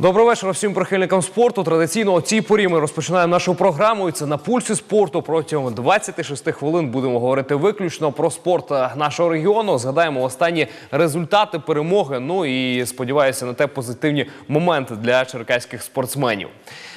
Доброго вечора всім прихильникам спорту. Традиційно о цій порі ми розпочинаємо нашу програму. І це на пульсі спорту. Протягом 26 хвилин будемо говорити виключно про спорт нашого регіону. Згадаємо останні результати перемоги. Ну і сподіваюся на те позитивні моменти для черкаських спортсменів.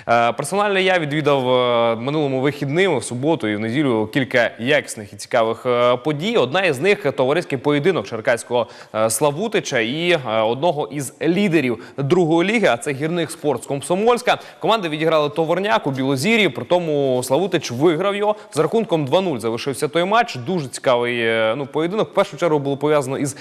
Е, Персонально я відвідав е, минулому вихідним в суботу і в неділю кілька якісних і цікавих е, подій. Одна із них товариський поєдинок черкаського Славутича і одного із лідерів другої ліги. А це гірник спорт з Комсомольська. Команди відіграли товарняк у Білозір'ї. При тому Славутич виграв його з рахунком 2-0 Завершився той матч. Дуже цікавий ну поєдинок. В першу чергу було пов'язано із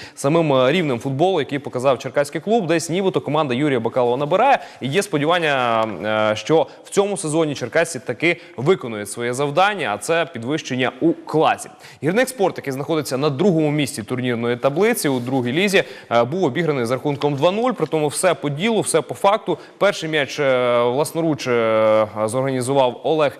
самим рівнем футболу, який показав черкаський клуб. Десь нібито команда Юрія Бакалова набирає. І є сподівання, е, що в цьому сезоні Черкасці таки виконують своє завдання, а це підвищення у класі. Гірник спорт, який знаходиться на другому місці турнірної таблиці у другій лізі, е, був обіграний з рахунком 2-0. При тому все по ділу, все по факту. Перший м'яч е, власноруч е, зорганізував Олег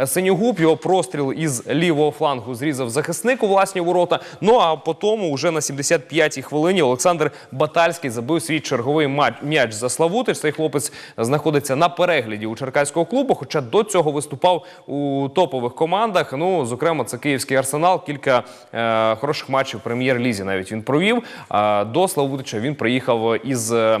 Синьогуб. Його простріл із лівого флангу зрізав захисник у власні ворота. Ну а потім, уже на 75-й хвилині, Олександр Батальський забив свій черговий м'яч за Славутич. Цей хлопець знаходиться на перегляді у черкаського клубу. Хоча до цього виступав у топових командах. Ну, зокрема, це київський арсенал. Кілька е, хороших матчів прем'єр-лізі навіть він провів. А до Славутича він приїхав із е,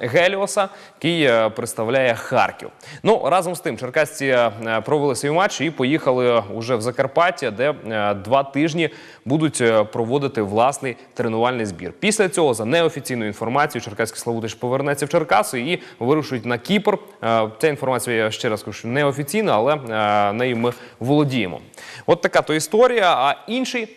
Геліоса, який е, представляє Харків. Ну разом з тим, черкасці е, провели свій матч і поїхали уже в Закарпаття, де е, два тижні будуть е, проводити власний тренувальний збір. Після цього, за неофіційною інформацією, Черкаський Славутич повернеться в Черкаси і вирушить на Кіпр. Е, Ця інформація я ще раз кажу, неофіційна, але е, нею ми володіємо. От така то історія. А інший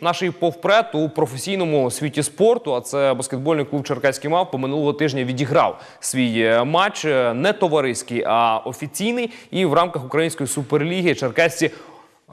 наш повпред у професійному світі спорту, а це баскетбольний клуб Черкаський мавпи, минулого тижня відіграв свій матч не товариський, а офіційний. І в рамках української суперліги черкасці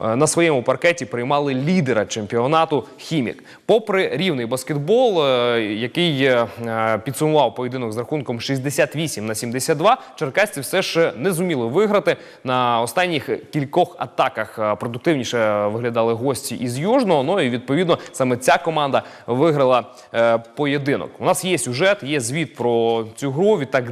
на своєму паркеті приймали лідера чемпіонату Хімік. Попри рівний баскетбол, е, який е, е, підсумував поєдинок з рахунком 68 на 72, черкасці все ж не зуміли виграти. На останніх кількох атаках е, продуктивніше виглядали гості із Южного. Ну і відповідно саме ця команда виграла е, поєдинок. У нас є сюжет, є звіт про цю гру. Відтак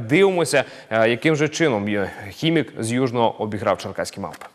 дивимося, е, яким же чином е, хімік з Южного обіграв черкаські мавпи.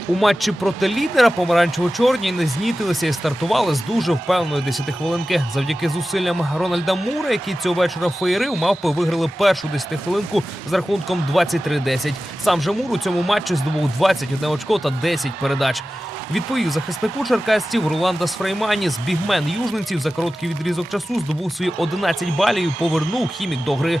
У матчі проти лідера помаранчево-чорні не знітилися і стартували з дуже впевненої 10 хвилинки. Завдяки зусиллям Рональда Мура, який цього вечора феєрив, мавпи виграли першу 10 хвилинку з рахунком 23-10. Сам же Мур у цьому матчі здобув 21 очко та 10 передач. Відповів захиснику черкасців Роланда Сфрейманіс. Бігмен южненців за короткий відрізок часу здобув свої 11 балів і повернув хімік до гри.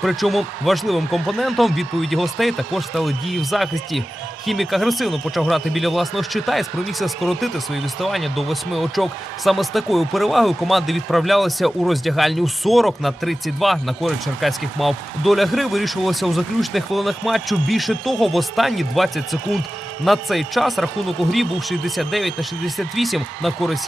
Причому важливим компонентом відповіді гостей також стали дії в захисті. Хімік агресивно почав грати біля власного щита і спромігся скоротити своє відставання до восьми очок. Саме з такою перевагою команди відправлялися у роздягальню 40 на 32 на користь черкаських мав. Доля гри вирішувалася у заключних хвилинах матчу. Більше того, в останні 20 секунд. На цей час рахунок у грі був 69 на 68 на користь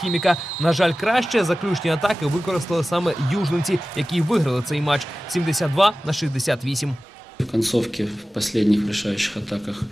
хіміка. На жаль, краще заключні атаки використали саме южниці, які виграли цей матч 72 на 68. В концовке в последних решающих атаках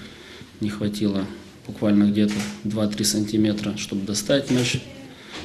не хватило буквально где-то 2-3 сантиметра, чтобы достать мяч,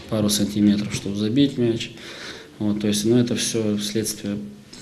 пару сантиметров, чтобы забить мяч. Вот, то есть, ну, это все следствие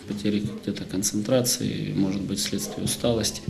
потери где-то концентрации, может быть, следствие усталости.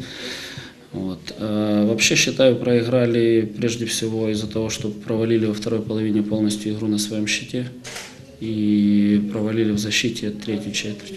Вот. А вообще, считаю, проиграли прежде всего из-за того, что провалили во второй половине полностью игру на своем щите и провалили в защите третью четверть.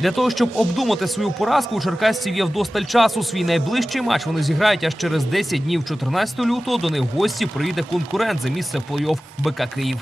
Для того, щоб обдумати свою поразку, у черкасців є вдосталь часу. Свій найближчий матч вони зіграють аж через 10 днів. 14 лютого до них в гості приїде конкурент за місце плей-офф БК Київ.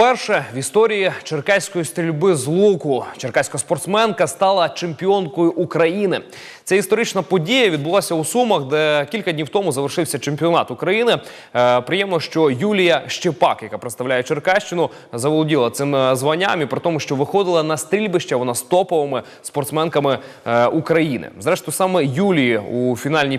Вперше в історії черкаської стрільби з луку черкаська спортсменка стала чемпіонкою України. Ця історична подія відбулася у Сумах, де кілька днів тому завершився чемпіонат України. Е, приємно, що Юлія Щепак, яка представляє Черкащину, заволоділа цим е, званням і при тому, що виходила на стрільбище вона з топовими спортсменками е, України. Зрештою, саме Юлії у фінальній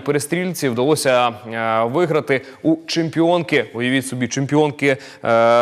перестрільці вдалося виграти у чемпіонки. Уявіть собі, чемпіонки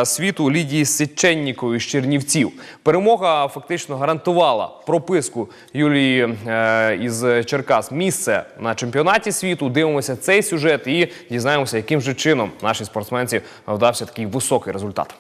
світу Лідії Сиченнікової з Чернівців. Перемога фактично гарантувала прописку Юлії е, із Черкас місце на чемпіонаті світу. Дивимося цей сюжет і дізнаємося, яким же чином нашій спортсменці вдався такий високий результат.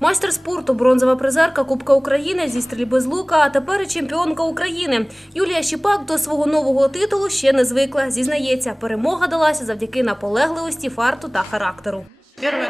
Майстер спорту, бронзова призерка Кубка України зі стрільби з лука, а тепер і чемпіонка України. Юлія Щіпак до свого нового титулу ще не звикла. Зізнається, перемога далася завдяки наполегливості, фарту та характеру. Первая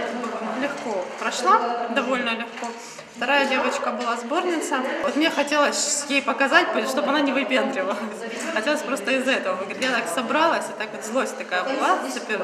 легко прошла, довольно легко. Вторая девочка была сборница. Вот мне хотелось ей показать, чтобы она не выпендривалась. Хотелось просто из-за этого. Я так собралась, и так вот злость такая была теперь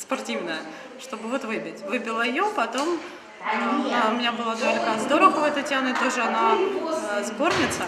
спортивная, чтобы вот выбить. Выбила ее, потом она- у меня была дуэлька с Дороховой Татьяной, тоже она э, сборница.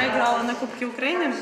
Я играла на Кубке Украины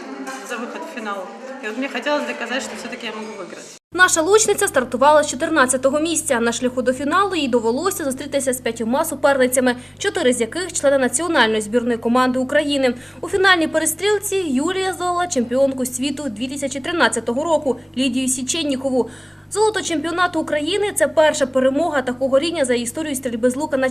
за выход в финал. И вот мне хотелось доказать, что все-таки я могу выиграть. Наша лучниця стартувала з 14-го місця. На шляху до фіналу їй довелося зустрітися з п'ятьома суперницями, чотири з яких члени національної збірної команди України. У фінальній перестрілці Юлія здолала чемпіонку світу 2013 року Лідію Січеннікову. Золото чемпіонату України це перша перемога такого рівня за історію стрільби з лука на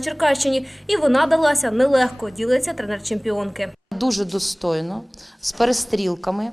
Черкащині, і вона далася нелегко. Ділиться тренер чемпіонки. Дуже достойно, з перестрілками.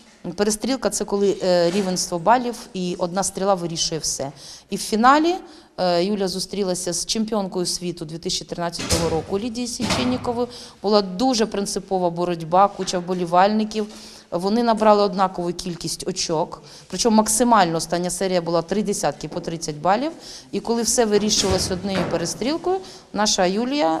Перестрілка це коли е, рівенство балів і одна стріла вирішує все. І в фіналі е, Юля зустрілася з чемпіонкою світу 2013 року Лідією Січенніковою. Була дуже принципова боротьба, куча вболівальників. Вони набрали однакову кількість очок, причому максимально остання серія була три десятки по 30 балів. І коли все вирішувалось однією перестрілкою, наша Юлія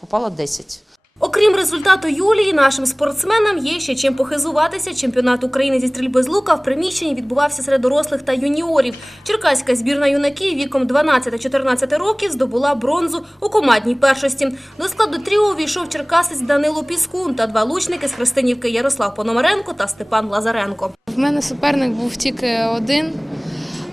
попала 10. Окрім результату Юлії, нашим спортсменам є ще чим похизуватися. Чемпіонат України зі стрільби з лука в приміщенні відбувався серед дорослих та юніорів. Черкаська збірна юнаків віком 12-14 років здобула бронзу у командній першості. До складу тріо увійшов черкасець Данило Піскун та два лучники з Христинівки Ярослав Пономаренко та Степан Лазаренко. В мене суперник був тільки один.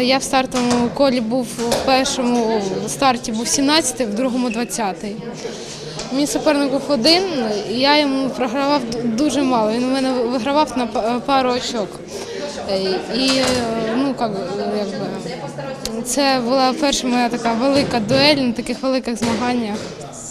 Я в стартовому колі був в першому старті був 17, в другому 20. Мій суперник був один, я йому програвав дуже мало. Він у мене вигравав на па- пару очок. Е, І е, ну як, якби, це була перша моя така велика дуель на таких великих змаганнях.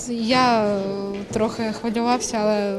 Я трохи хвилювався, але е,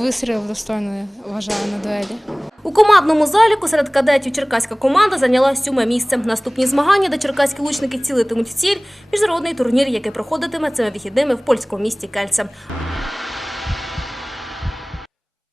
вистрілив достойно, вважаю, на дуелі. У командному заліку серед кадетів черкаська команда зайняла сьоме місце. Наступні змагання, де черкаські лучники цілитимуть в ціль, міжнародний турнір, який проходитиме цими вихідними в польському місті Кельце.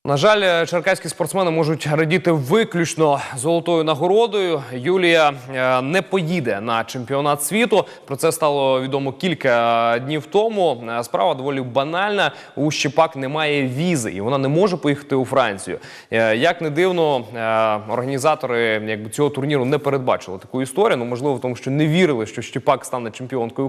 На жаль, черкаські спортсмени можуть радіти виключно золотою нагородою. Юлія е, не поїде на чемпіонат світу. Про це стало відомо кілька днів тому. Е, Справа доволі банальна. У Щепак немає візи, і вона не може поїхати у Францію. Е, Як не дивно, е, організатори якби цього турніру не передбачили таку історію. Ну можливо, тому, що не вірили, що Щепак стане чемпіонкою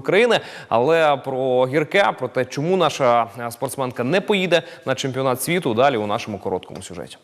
України. Але про гірке, про те, чому наша е, спортсменка не поїде на чемпіонат світу, далі у нашому короткому сюжеті.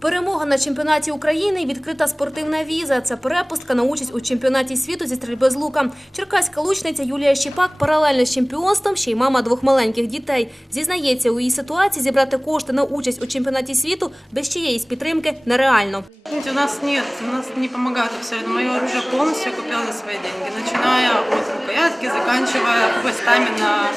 Перемога на чемпіонаті України і відкрита спортивна віза. Це перепустка на участь у чемпіонаті світу зі стрільби з лука. Черкаська лучниця Юлія Щіпак паралельно з чемпіонством ще й мама двох маленьких дітей. Зізнається, у її ситуації зібрати кошти на участь у чемпіонаті світу без чиєїсь підтримки нереально. У нас нет, у нас не помогают абсолютно. Мое оружие полностью я купила за свои деньги, начиная от рукоятки, заканчивая хвостами на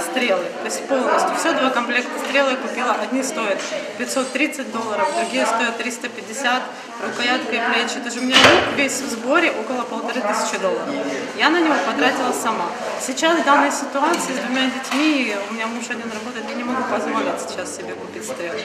стрелы. То есть полностью. Все два комплекта стрел я купила. Одни стоят 530 долларов, другие стоят 350. Рукоятка и плечи. Это же у меня лук весь в сборе около полторы тысячи долларов. Я на него потратила сама. Сейчас в данной ситуации с двумя детьми, у меня муж один работает, я не могу позволить сейчас себе купить стрелы.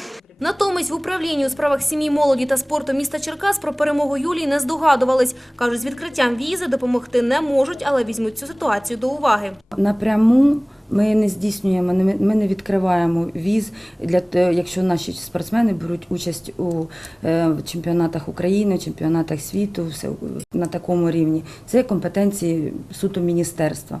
Натомість в управлінні у справах сім'ї, молоді та спорту міста Черкас про перемогу Юлії не здогадувались. Кажуть, з відкриттям візи допомогти не можуть, але візьмуть цю ситуацію до уваги. Напряму ми не здійснюємо, ми не відкриваємо віз для того, якщо наші спортсмени беруть участь у е, чемпіонатах України, чемпіонатах світу, все на такому рівні. Це компетенції суто міністерства.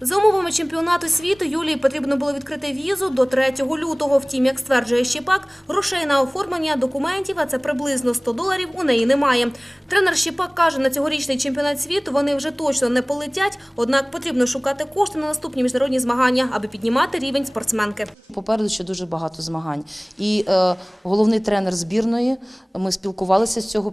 За умовами чемпіонату світу Юлії потрібно було відкрити візу до 3 лютого. Втім, як стверджує Щепак, грошей на оформлення документів, а це приблизно 100 доларів, у неї немає. Тренер Щепак каже, на цьогорічний чемпіонат світу вони вже точно не полетять, однак потрібно шукати кошти на наступні міжнародні змагання, аби піднімати рівень спортсменки. Попереду ще дуже багато змагань. І е, головний тренер збірної, ми спілкувалися з цього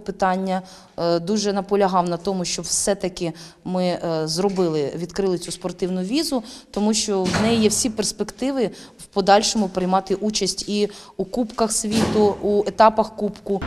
питання, е, дуже наполягав на тому, щоб все-таки ми е, зробили, відкрили цю спортивну візу, тому що в неї є всі перспективи в подальшому приймати участь і у Кубках світу, у етапах Кубку.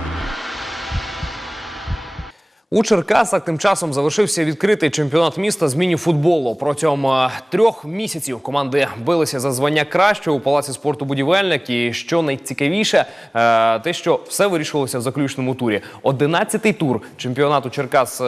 У Черкасах тим часом завершився відкритий чемпіонат міста з міні-футболу. Протягом е, трьох місяців команди билися за звання кращого у палаці спорту будівельник. І що найцікавіше, е, те, що все вирішувалося в заключному турі. Одинадцятий тур чемпіонату Черкас е,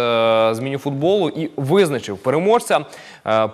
з міні-футболу і визначив переможця.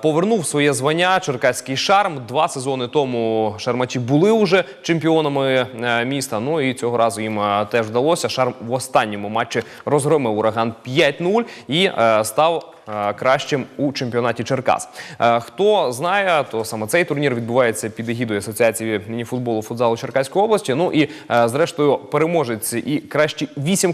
Повернув своє звання черкаський шарм. Два сезони тому шармачі були уже чемпіонами міста. Ну і цього разу їм теж вдалося. Шарм в останньому матчі розгромив ураган 5-0 і е, став. Е, Кращим у чемпіонаті Черкас. Е, Хто знає, то саме цей турнір відбувається під егідою Асоціації мініфутболу футзалу Черкаської області. Ну і е, зрештою переможець і кращі вісім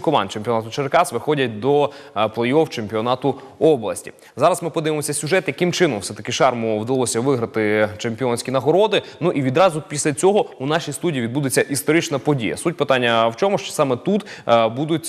команд чемпіонату Черкас виходять до плей-офф чемпіонату області. Зараз ми подивимося сюжет, яким чином все таки шарму вдалося виграти чемпіонські нагороди. Ну і відразу після цього у нашій студії відбудеться історична подія. Суть питання в чому, що саме тут будуть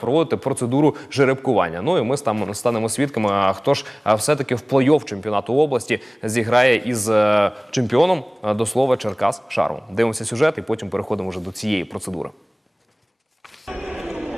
проводити процедуру жеребкування. Ну і ми станемо свідками, а хто ж все-таки в плей-офф чемпіонату області зіграє із е, чемпіоном е, до слова Черкас Шаром? Дивимося сюжет і потім переходимо вже до цієї процедури.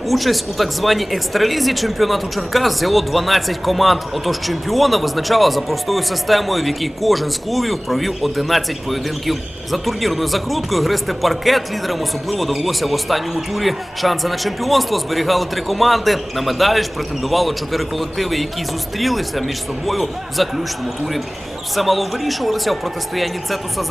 Участь у так званій екстралізі чемпіонату Черкас взяло 12 команд. Отож чемпіона визначала за простою системою, в якій кожен з клубів провів 11 поєдинків. За турнірною закруткою гристи паркет лідерам особливо довелося в останньому турі. Шанси на чемпіонство зберігали три команди. На медалі ж претендувало чотири колективи, які зустрілися між собою в заключному турі. Все мало вирішувалося в протистоянні Цетуса з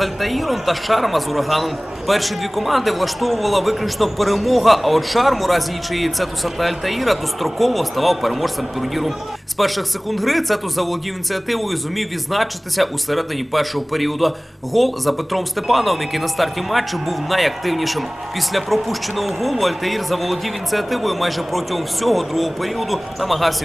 Альтаїром та Шарма з ураганом. Перші дві команди влаштовувала виключно перемога. А от Шарм у разі нічиї Цетуса та Альтаїра достроково ставав переможцем турніру. З перших секунд гри Цетус заволодів ініціативою, і зумів відзначитися у середині першого періоду. Гол за Петром Степановим, який на старті матчу був найактивнішим. Після пропущеного голу Альтаїр заволодів ініціативою майже протягом всього другого періоду, намагався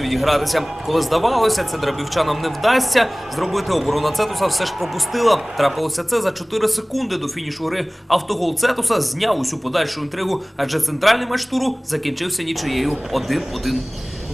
відігратися. Коли здавалося, це драбівчанам не вдасться зробити оборона Цетуса все ж пропустила. Трапилося це за 4 секунди до фінішу гри. Автогол Цетуса зняв усю подальшу інтригу, адже центральний матч туру закінчився нічиєю 1-1.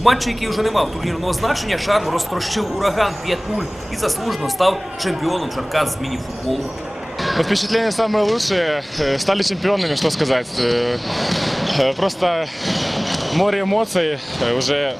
В матчі, який вже не мав турнірного значення, Шарм розтрощив ураган 5-0 і заслужено став чемпіоном Черкас з міні-футболу. Ну, впечатления самые лучшие. Э, Стали чемпионами, что сказать. Э, э, Просто море эмоций. Э, Уже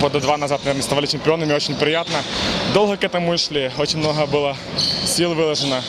года два назад, наверное, ставали чемпионами. Очень приятно. Долго к этому шли. Очень много было сил выложено.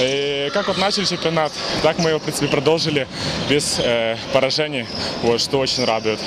И как вот начали чемпионат, так мы его, в принципе, продолжили без э, поражений, вот, что очень радует.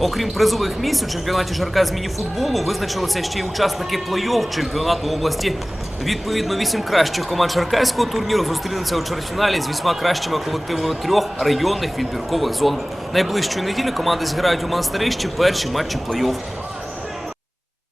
Окрім призових місць у чемпіонаті Черкас з міні-футболу визначилися ще й учасники плей-офф чемпіонату області. Відповідно, вісім кращих команд черкаського турніру зустрінуться у чвертьфіналі з вісьма кращими колективами трьох районних відбіркових зон. Найближчої неділі команди зіграють у монастирищі перші матчі плей-офф.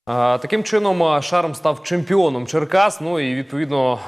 Таким чином Шарм став чемпіоном Черкас. Ну і відповідно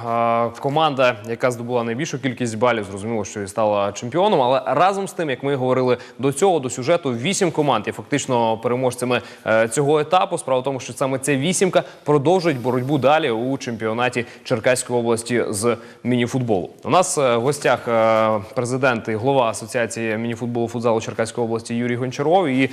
команда, яка здобула найбільшу кількість балів, зрозуміло, що і стала чемпіоном. Але разом з тим, як ми говорили до цього, до сюжету, вісім команд є фактично переможцями е, цього етапу. Справа в тому, що саме ця вісімка продовжують боротьбу далі у чемпіонаті Черкаської області з мініфутболу. У нас е, в гостях е, президент і голова асоціації мініфутболу футзалу Черкаської області Юрій Гончаров і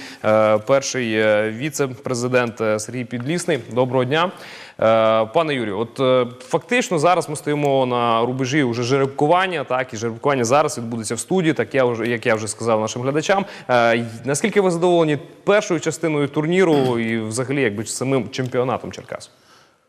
перший віце-президент Сергій Підлісний. Доброго дня. Е, Пане Юрію, от е, фактично зараз ми стоїмо на рубежі уже жеребкування, так і жеребкування зараз відбудеться в студії. Так я вже як я вже сказав нашим глядачам. Е, Наскільки ви задоволені першою частиною турніру і взагалі якби самим чемпіонатом Черкас?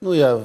Ну, я в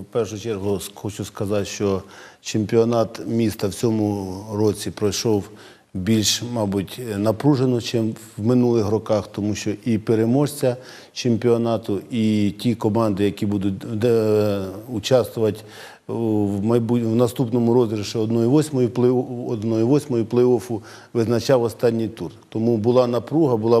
в першу чергу хочу сказати, що чемпіонат міста в цьому році пройшов більш, мабуть, напружено, ніж в минулих роках, тому що і переможця чемпіонату, і ті команди, які будуть де, участвувати в, майбут... в наступному розіграші 1-8 плей- 1-8 плей-оффу, визначав останній тур. Тому була напруга, була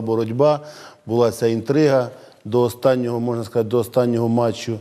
боротьба, була ця інтрига до останнього, можна сказати, до останнього матчу.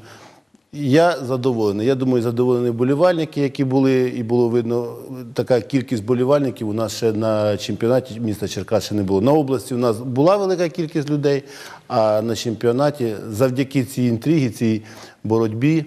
Я задоволений. Я думаю, задоволені болівальники, які були, і було видно, така кількість болівальників у нас ще на чемпіонаті міста Черкас ще не було. На області у нас була велика кількість людей, а на чемпіонаті завдяки цій інтригі, цій боротьбі,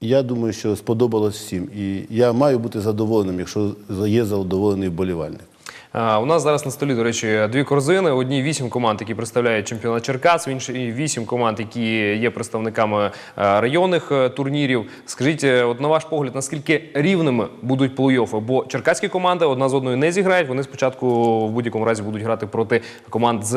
я думаю, що сподобалось всім. І я маю бути задоволеним, якщо є задоволений вболівальник. У нас зараз на столі, до речі, дві корзини. Одні вісім команд, які представляють чемпіонат Черкас, в іншій вісім команд, які є представниками е, районних е, турнірів. Скажіть, е, от на ваш погляд, наскільки рівними будуть плей-оффи? Бо черкаські команди одна з одною не зіграють. Вони спочатку в будь-якому разі будуть грати проти команд з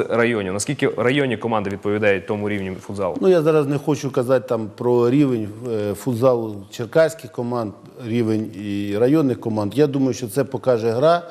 районів. Наскільки районні команди відповідають тому рівню футзалу? Ну, я зараз не хочу казати там про рівень футзалу черкаських команд, рівень і районних команд. Я думаю, що це покаже гра,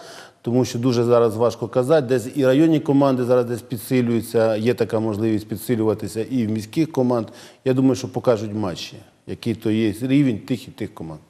тому що дуже зараз важко казати. Десь і районні команди зараз десь підсилюються, є така можливість підсилюватися і в міських команд. Я думаю, що покажуть матчі, який то є рівень тих і тих команд.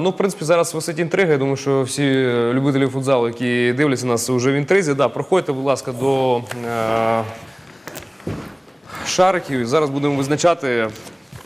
Ну, в принципі, зараз висить інтрига. Я думаю, що всі е, любителі футзалу, які дивляться нас вже в інтризі, да, проходьте, будь ласка, до е, шариків. І Зараз будемо визначати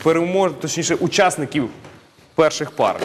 перемож, точніше, учасників перших пар.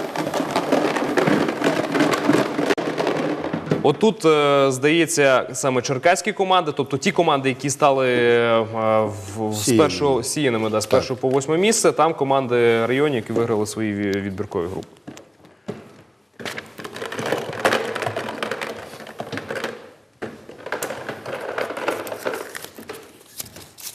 Отут, е, здається, саме черкаські команди, тобто ті команди, які стали е, в, з Сіяними. першого сіяними, да, з першого по восьме місце, там команди районів, які виграли свої відбіркові групи.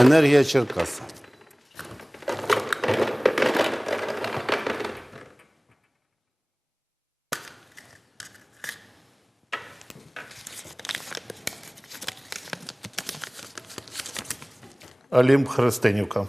Енергія Черкаса. Олімп Христинівка.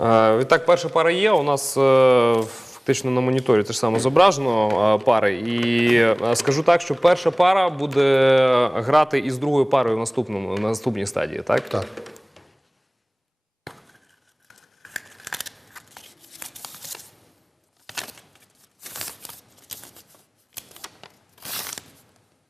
Е, Відтак, перша пара є. У нас е, фактично на моніторі те ж саме зображено е, пари. І скажу так, що перша пара буде грати із другою парою в наступному на наступній стадії, так? Так.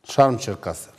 Шарм Черкаси.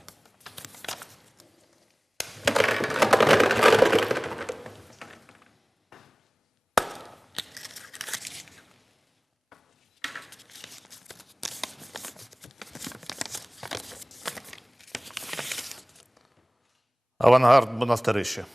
Авангард Монастирище.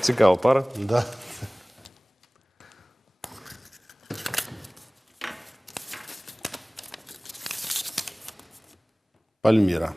Цікава пара. Да. Пальміра.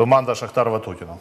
Команда Шахтар Ватутіна.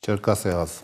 Черкаси Газ.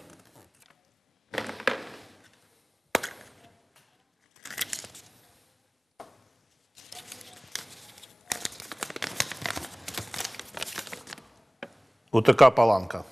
УТК Паланка.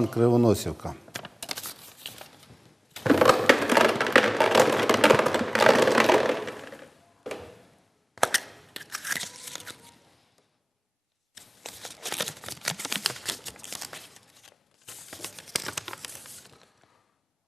Ураган Кривоносівка.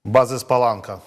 Базис Паланка.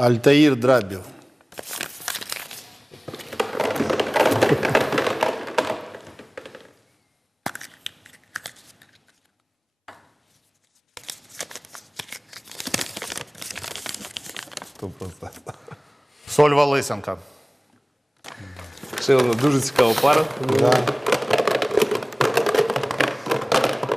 Альтаїр Драбів. Сольва Лисенка. Ще одна дуже цікава пара.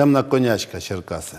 Темна конячка Черкаси.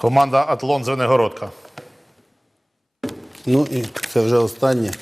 Команда Атлон Звенигородка. Ну і це вже останнє.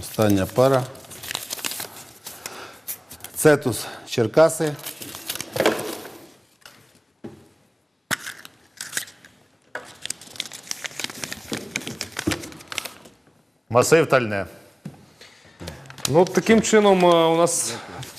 Остання пара. Цетус Черкаси. Масив Тальне. Ну, таким чином е, у нас.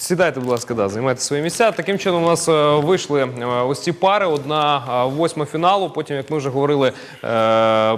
Сідайте, будь ласка, да, займайте свої місця. Таким чином у нас е, вийшли е, ось ці пари. Одна е, восьма фіналу. Потім, як ми вже говорили,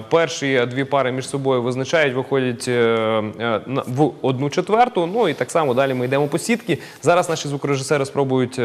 перші дві пари між собою визначають, виходять в одну четверту. Ну і так само далі ми йдемо по сітки. Зараз наші звукорежисери спробують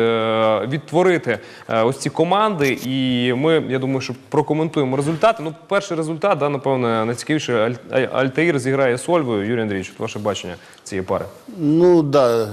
відтворити ось ці команди. І ми, я думаю, що прокоментуємо результати. Ну, перший результат, да, напевно, найцікавіше. Аль- Аль- Альтаїр зіграє з Ольвою. Юрій Андрійович, ваше бачення цієї пари. Ну да,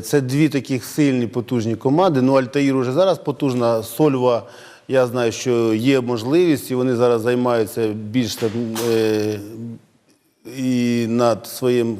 це дві таких сильні, потужні команди. Ну, Альтаїр уже зараз потужна. Сольва, я знаю, що є можливість, і вони зараз займаються більш там, е, і над своїм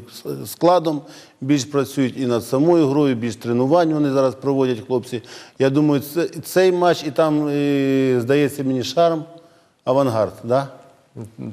складом, більш працюють і над самою грою, більш тренувань вони зараз проводять хлопці. Я думаю, це, цей матч і там, е, здається, мені шарм, авангард, да?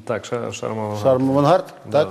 Так, Ша- Шарма. Шарм авангард, так?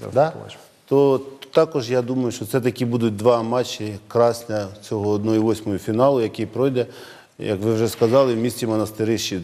да, Да? побачимо. То також я думаю, що це такі будуть два матчі красня цього 1-8 фіналу, який пройде, як ви вже сказали, в місті Монастирищі.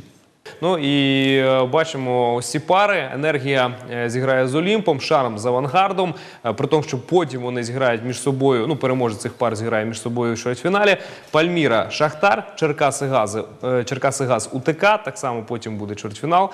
Ну і е, бачимо ось ці пари. Енергія е, зіграє з Олімпом, Шарм з авангардом. Е, При тому, що потім вони зіграють між собою. Ну, переможець цих пар зіграє між собою в чвертьфіналі. Пальміра, Шахтар, Черкаси Газ, Черкаси Газ УТК. Так само потім буде чвертьфінал.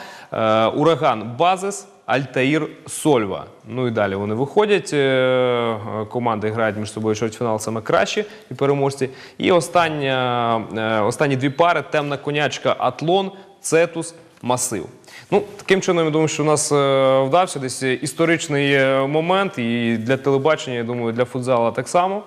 Ураган Базис. Альтаїр Сольва. Ну і далі вони виходять. е, Команди грають між собою чвертьфінал саме кращі і переможці. І остання, е, останні дві пари темна конячка Атлон, Цетус, Масив. Ну, таким чином, я думаю, що у нас е, вдався десь історичний момент, і для телебачення, я думаю, для футзала так само.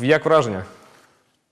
Як враження?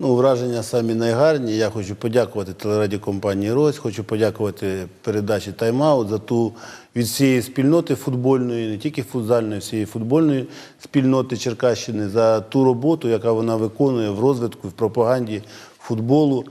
Ну, враження самі найгарні. Я хочу подякувати телерадіокомпанії Рось, хочу подякувати передачі Тайм-аут за ту від всієї спільноти футбольної, не тільки футзальної, всієї футбольної спільноти Черкащини за ту роботу, яка вона виконує в розвитку, в пропаганді футболу,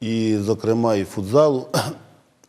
і, зокрема, і футзалу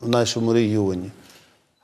в нашому регіоні.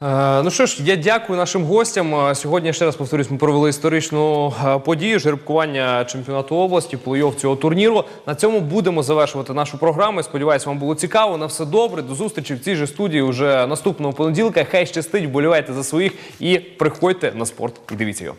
Е, Ну що ж, я дякую нашим гостям. Е, Сьогодні ще раз повторюсь, ми провели історичну е, подію жеребкування чемпіонату області, плей-офф цього турніру. На цьому будемо завершувати нашу програму. Сподіваюсь, вам було цікаво. На все добре. До зустрічі в цій же студії уже наступного понеділка. Хай щастить, вболівайте за своїх і приходьте на спорт і дивіться його.